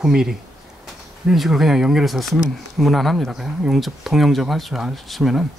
9mm 이런 식으로 그냥 연결해서 쓰면 무난합니다. 그냥 용접, 동용접 할 줄 아시면은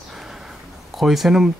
거의 새는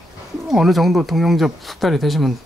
어느 정도 동용접 숙달이 되시면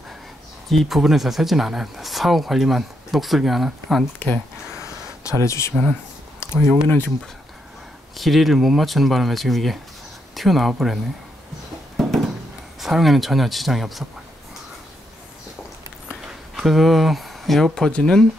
이 부분에서 새진 않아요. 사후 관리만 녹슬게 않게 잘 해주시면은 어, 여기는 지금 길이를 못 맞추는 바람에 지금 이게 튀어나와 버렸네. 사용에는 전혀 지장이 없었고. 그래서 에어퍼지는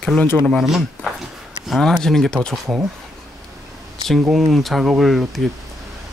결론적으로 말하면 안 하시는 게 더 좋고 진공 작업을 어떻게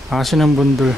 아시는 분들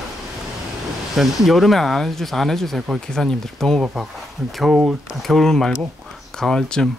여름에 안 해주세요 안 해주세요 거기 기사님들이 너무 바빠고. 겨울 겨울 말고 가을쯤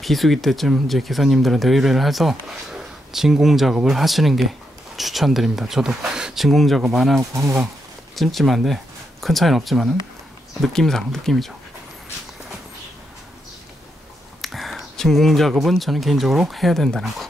비수기 때쯤 이제 기사님들한테 의뢰를 해서 진공 작업을 하시는 게 추천드립니다. 저도 진공 작업 안 하고 항상 찜찜한데 큰 차이는 없지만은 느낌상 느낌이죠 진공 작업은 저는 개인적으로 해야 된다는 거.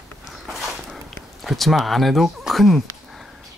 그렇지만 안 해도 큰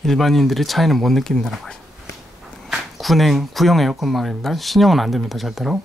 일반인들이 차이는 못 느낀다는 거예요. 군행, 구형 에어컨 말입니다. 신형은 안 됩니다, 절대로.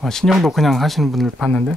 어, 신형도 그냥 하시는 분들 봤는데,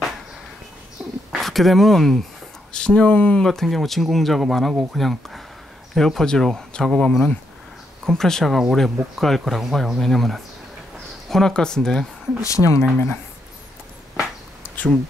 그렇게 되면 신형 같은 경우 진공 작업 안 하고 그냥 에어퍼지로 작업하면은 컴프레셔가 오래 못 갈 거라고 봐요. 왜냐면은 혼합가스인데 신형 냉매는 지금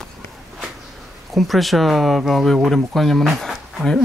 컴프레셔가 왜 오래 못 가냐면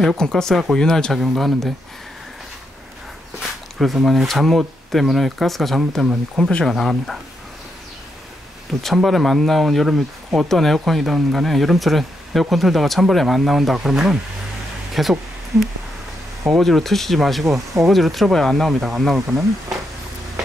에어컨 가스 갖고 윤활 작용도 하는데 그래서 만약에 잘못 때문에 가스가 잘못되면 컴프레셔가 나갑니다. 또 찬바람 안 나온 여름에 어떤 에어컨이든 간에 여름철에 에어컨 틀다가 찬바람이 안 나온다 그러면은 계속 어거지로 트시지 마시고 어거지로 틀어봐야 안 나옵니다. 안 나올 거면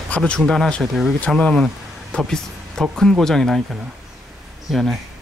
바로 중단하셔야 돼요. 이게 잘못하면 더 비, 더큰 고장이 나니까요. 미안해.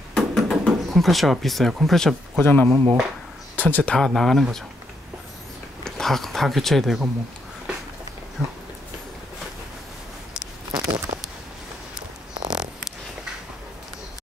컴프레셔가 비싸요. 컴프레셔 고장 나면 뭐 전체 다 나가는 거죠. 다 다 교체해야 되고 뭐.